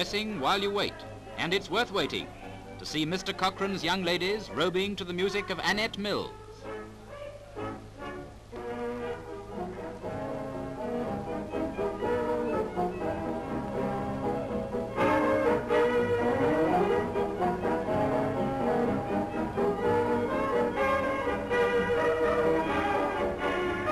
dressing while you wait, and it's worth waiting to see Mr. Cochran's young ladies robing to the music of Annette Mills.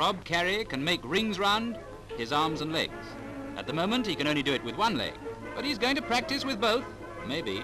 Robb Carry can make rings round his arms and legs. At the moment, he can only do it with one leg, but he's going to practice with both, maybe.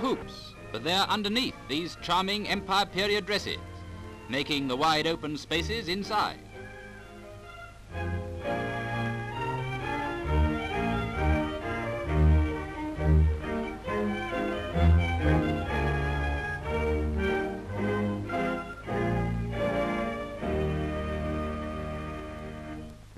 Hoops, but they're underneath these charming Empire period dresses, making the wide open spaces inside.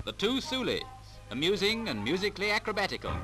The two Souleys, amusing and musically acrobatical.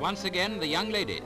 Once again, the young ladies.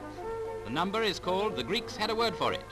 The number is called The Greeks Had a Word for It.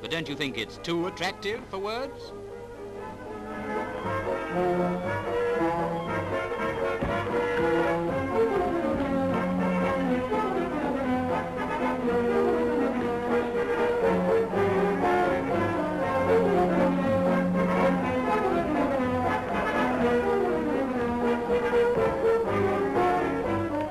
But don't you think it's too attractive for words?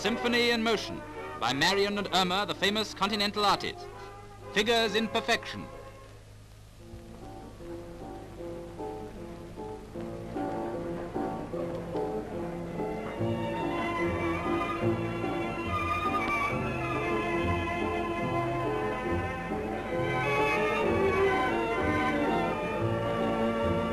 Symphony in Motion by Marion and Irma, the famous continental artists. Figures in perfection.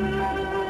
Música